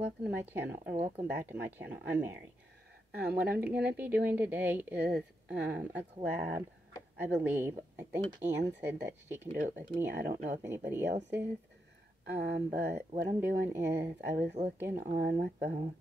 Welcome to my channel, or welcome back to my channel. I'm Mary. Um, what I'm going to be doing today is um, a collab, I believe. I think Ann said that she can do it with me. I don't know if anybody else is. Um, but what I'm doing is I was looking on my phone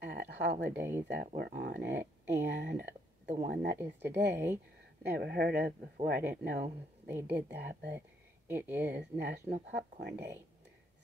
at holidays that were on it, and the one that is today, never heard of before. I didn't know they did that, but it is National Popcorn Day.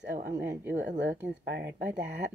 So I'm going to do a look inspired by that.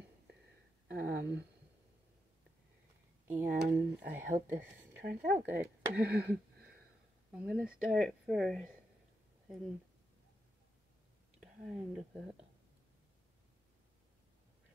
Um, and I hope this turns out good. I'm going to start first and trying to put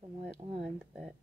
some white lines, but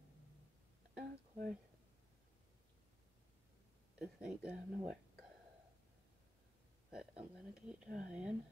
of course this ain't gonna work. But I'm gonna keep trying.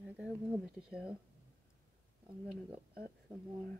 I got a little bit to show. I'm gonna go up some more.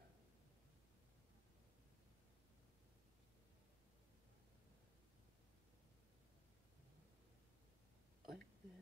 Like this.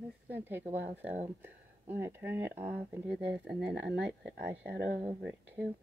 This is gonna take a while, so I'm to turn it off and do this, and then I might put eyeshadow over it too,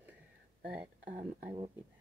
but um, I will be back.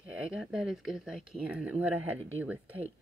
Okay, I got that as good as I can, and what I had to do was take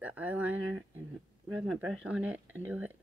the eyeliner and rub my brush on it and do it,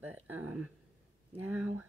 but um, now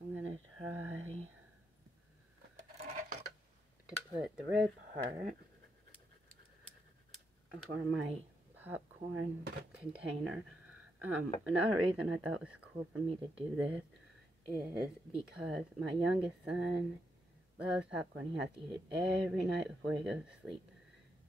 I'm going to try to put the red part for my popcorn container. Um, another reason I thought it was cool for me to do this is because my youngest son loves popcorn. He has to eat it every night before he goes to sleep.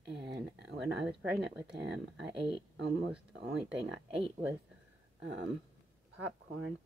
And when I was pregnant with him, I ate almost the only thing I ate was um, popcorn.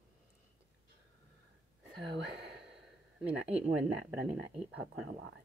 So, I mean, I ate more than that, but I mean, I ate popcorn a lot.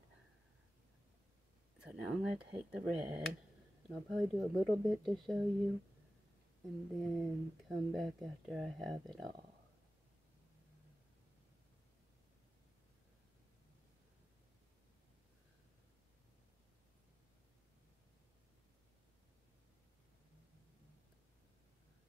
So now I'm going to take the red I'll probably do a little bit to show you and then come back after I have it all.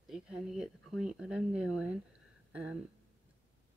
So you kind of get the point what I'm doing. Um,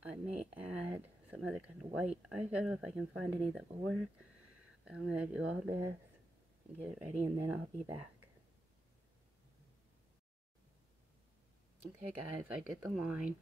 I may add some other kind of white eyeshadow if I can find any that will work. But I'm going to do all this and get it ready and then I'll be back. Okay guys, I did the line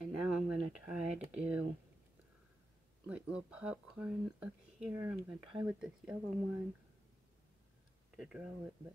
and now I'm going to try to do like little popcorn up here. I'm going to try with this yellow one to draw it, but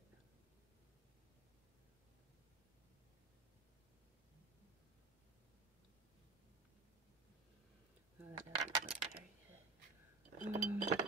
doesn't look very good. Um,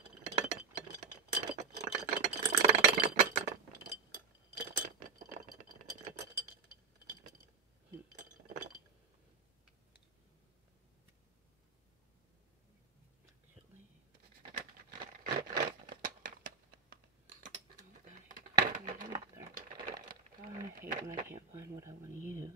hate when I can't find what I want to use.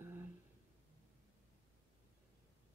Um,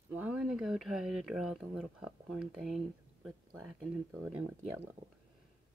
well, I'm going to go try to draw the little popcorn thing with black and then fill it in with yellow.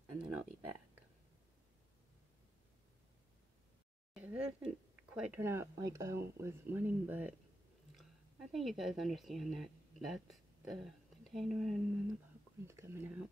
And then I'll be back. It doesn't quite turn out like I was wanting, but I think you guys understand that. That's the container and then the popcorn's coming out.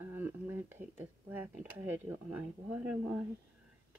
Um, I'm going to take this black and try to do on my waterline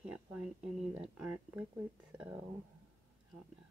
can't find any that aren't liquid, so I don't know.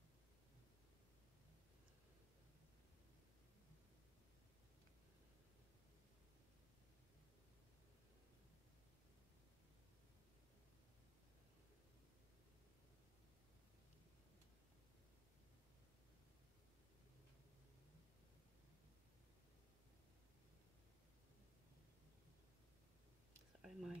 My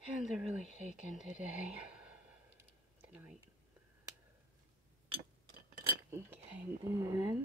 hands are really shaking today. Tonight. Okay, then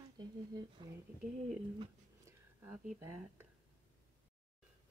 I it ready to go. I'll be back.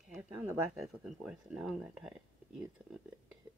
Okay, I found the black I was looking for, so now I'm gonna try to use some of it too.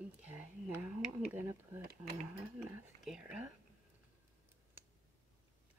Okay, now I'm gonna put on mascara.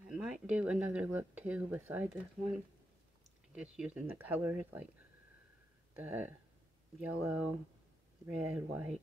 I might do another look too besides this one. Just using the colors like the yellow, red, white,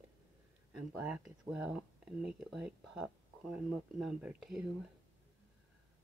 and black as well. And make it like popcorn look number two.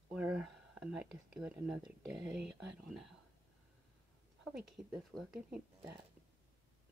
Or I might just do it another day. I don't know. Probably keep this look. I think that,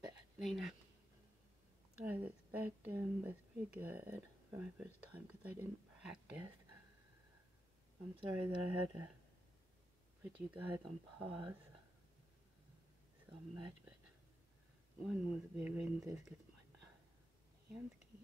that, ain't I was expecting, but it's pretty good for my first time because I didn't practice. I'm sorry that I had to put you guys on pause so much, but one was a big reason is because my hands keep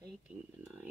shaking tonight.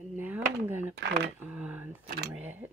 And now I'm going to put on some red.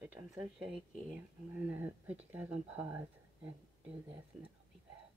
Which I'm so shaky. I'm going to put you guys on pause and do this and then I'll be back.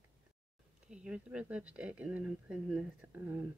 Okay, here's the red lipstick and then I'm putting this um,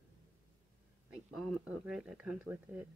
like balm over it that comes with it.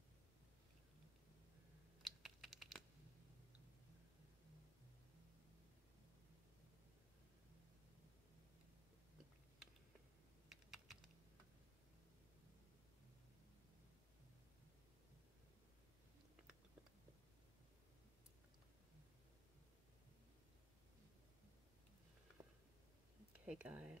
Guys.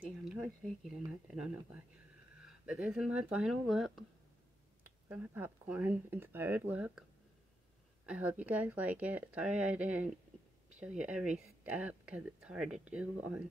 See, I'm really shaky tonight. I don't know why. But this is my final look for my popcorn inspired look. I hope you guys like it. Sorry I didn't show you every step because it's hard to do on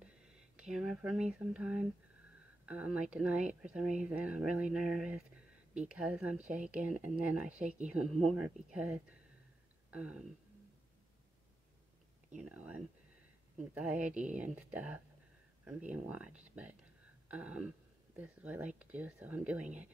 camera for me sometimes. Um, like tonight, for some reason, I'm really nervous because I'm shaking, and then I shake even more because, um, you know, I'm anxiety and stuff from being watched, but um, this is what I like to do, so I'm doing it.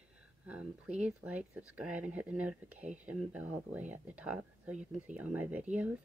Um, please like, subscribe, and hit the notification bell all the way at the top so you can see all my videos.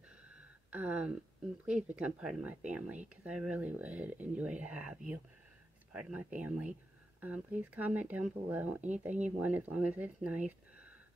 Um, please become part of my family because I really would enjoy to have you as part of my family. Um, please comment down below anything you want as long as it's nice.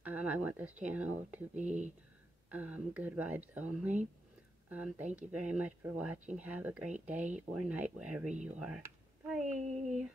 Um, I want this channel to be um, good vibes only. Um, thank you very much for watching. Have a great day or night wherever you are. Bye.